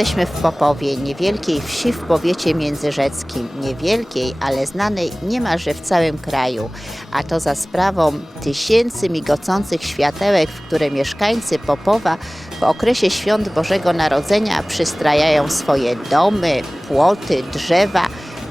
Jesteśmy w Popowie, niewielkiej wsi w powiecie międzyrzeckim. Niewielkiej, ale znanej niemalże w całym kraju. A to za sprawą tysięcy migocących światełek, w które mieszkańcy Popowa w okresie świąt Bożego Narodzenia przystrajają swoje domy, płoty, drzewa.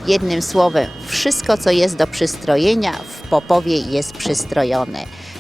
Jednym słowem, wszystko co jest do przystrojenia w Popowie jest przystrojone.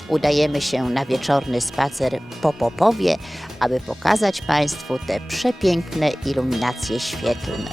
Udajemy się na wieczorny spacer po Popowie, aby pokazać Państwu te przepiękne iluminacje świetlne.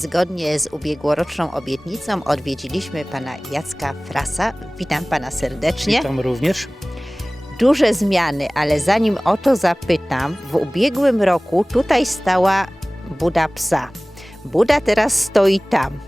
Zgodnie z ubiegłoroczną obietnicą odwiedziliśmy pana Jacka Frasa. Witam pana serdecznie. Witam również. Duże zmiany, ale zanim o to zapytam, w ubiegłym roku tutaj stała Buda psa. Buda teraz stoi tam.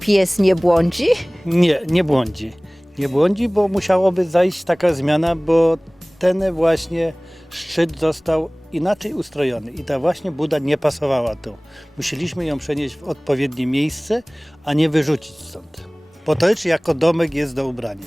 Pies nie błądzi? Nie, nie błądzi. Nie błądzi, bo musiałoby zajść taka zmiana, bo ten właśnie szczyt został inaczej ustrojony i ta właśnie buda nie pasowała tu. Musieliśmy ją przenieść w odpowiednie miejsce, a nie wyrzucić stąd. Po to, czy jako domek jest do ubrania.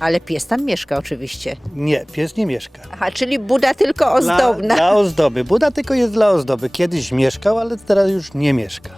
Ale pies tam mieszka oczywiście. Nie, pies nie mieszka. Aha, czyli Buda tylko Dla, ozdobna. dla ozdoby. Buda tylko jest dla ozdoby. Kiedyś mieszkał, ale teraz już nie mieszka.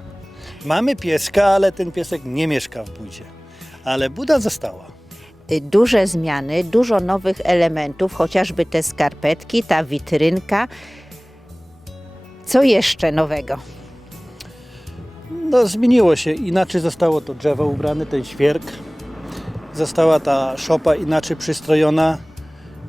Mamy pieska, ale ten piesek nie mieszka w budzie. Ale Buda została. Y, duże zmiany, dużo nowych elementów, chociażby te skarpetki, ta witrynka. Co jeszcze nowego? No zmieniło się, inaczej zostało to drzewo ubrane, ten świerk. Została ta szopa inaczej przystrojona.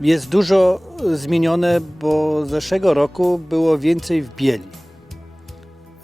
Jest dużo zmienione, bo zeszłego roku było więcej w bieli.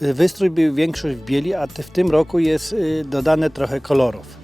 Wystrój był większość w bieli, a w tym roku jest y, dodane trochę kolorów.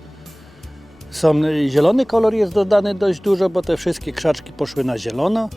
Są, y, zielony kolor jest dodany dość dużo, bo te wszystkie krzaczki poszły na zielono.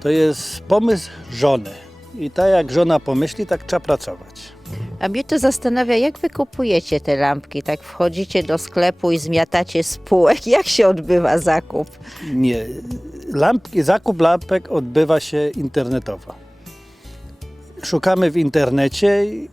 To jest pomysł żony. I tak jak żona pomyśli, tak trzeba pracować. A mnie to zastanawia, jak wy kupujecie te lampki? Tak wchodzicie do sklepu i zmiatacie z półek. Jak się odbywa zakup? Nie. Lampki, zakup lampek odbywa się internetowo. Szukamy w internecie i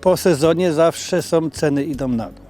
po sezonie zawsze są ceny idą na dół.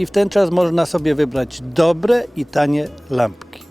I w ten czas można sobie wybrać dobre i tanie lampki.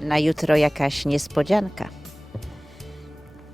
Na jutro jakaś niespodzianka.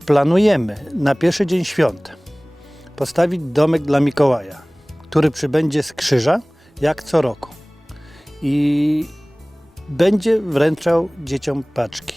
Planujemy na pierwszy dzień świąt postawić domek dla Mikołaja, który przybędzie z krzyża jak co roku. I będzie wręczał dzieciom paczki.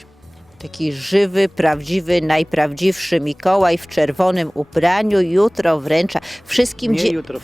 Taki żywy, prawdziwy, najprawdziwszy Mikołaj w czerwonym ubraniu jutro wręcza wszystkim Nie dzie- jutro,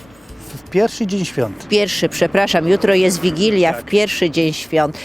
w, pierwszy dzień świąt. Pierwszy, przepraszam, jutro jest Wigilia, Tak. w pierwszy dzień świąt.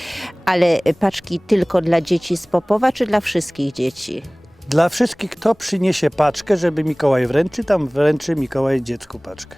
Ale paczki tylko dla dzieci z Popowa, czy dla wszystkich dzieci? Dla wszystkich, kto przyniesie paczkę, żeby Mikołaj wręczy, tam wręczy Mikołaj dziecku paczkę.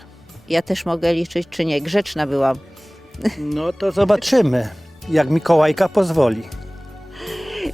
Ja też mogę liczyć, czy nie. Grzeczna byłam. No to zobaczymy, jak Mikołajka pozwoli.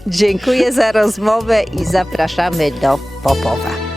Dziękuję za rozmowę i zapraszamy do Popowa.